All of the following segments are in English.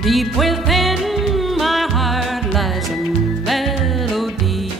Deep within my heart lies a melody,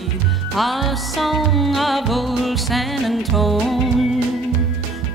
a song of old San Antone,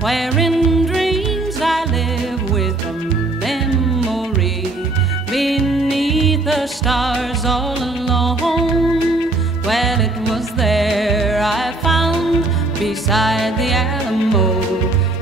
where in dreams I live with a memory beneath the stars all alone. Well, it was there I found beside the Alamo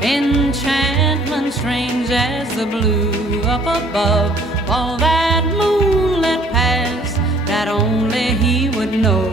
enchantment strange as the blue up above all that moonlit past that only he would know.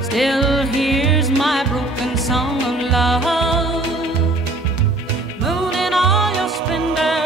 Still hears my broken song of love. Moon in all your splendor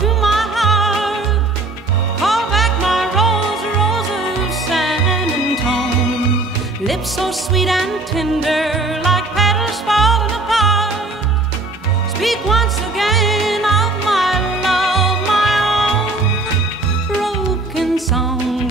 to my heart. Call back my rose rose of san antone lips so sweet and tender like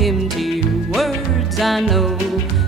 empty words I know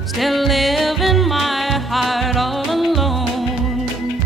still live in my heart all alone.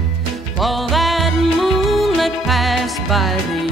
For that moonlit passed by the